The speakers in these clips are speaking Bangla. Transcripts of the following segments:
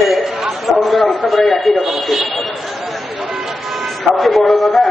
সাথে অন্যের অংশ প্রায় একই রকম ছিল সবচেয়ে বড় কথা,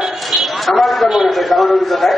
আমার যেটা মনে হয়েছে আমার অভিজ্ঞতায়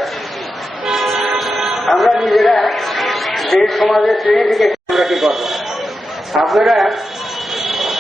আমরা নিজেরা দেশ সমাজের শ্রেণি থেকে আমরা কি করব? আপনারা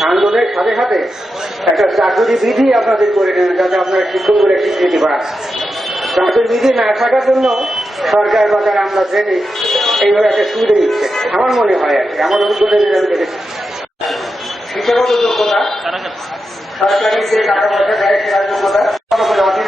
আন্দোলনের সাথে সাথে একটা চাকরি বিধি আপনাদের করে নেবেন যাতে আপনারা শিক্ষক বলে স্বীকৃতি পান। চাকরি বিধি না থাকার জন্য সরকার বা যারা আমরা শ্রেণি এইভাবে একটা সুবিধা দিচ্ছে আমার মনে হয় আর কি, আমার অভিজ্ঞতা আমি দেখেছি। শিক্ষাগত যোগ্যতা সরকারি যে টাকা পয়সা দেয় সেটার যোগ্যতা অধীন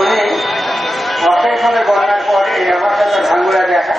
উনি অস্থায়ী সালে গণনার পরে আমার সাথে ভাঙ্গুরা দেখা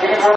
তিনি তো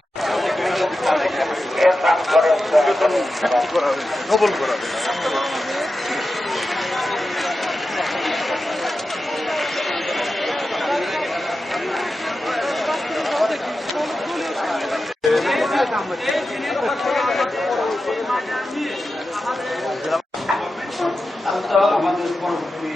পরবর্তী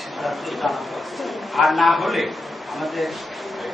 সিদ্ধান্ত জানাব আর না হলে আমাদের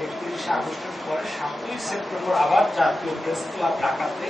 একত্রিশে আগস্টের পরে সাতই সেপ্টেম্বর আবার জাতীয় প্রেস ক্লাব ঢাকাতে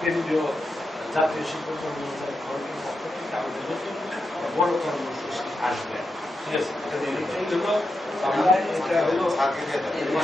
কেন্দ্রীয় জাতীয় শিক্ষক কর্মচারী ফোরামের পক্ষ থেকে আমাদের নতুন বড় কর্মসূচি আসবে।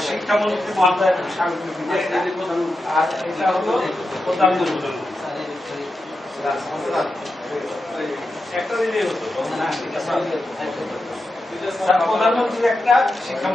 শিক্ষামন্ত্রী স্বাগত আর এটা হলো প্রধানমন্ত্রী একটা দিলেই হতো। প্রধানমন্ত্রীর একটা শিক্ষা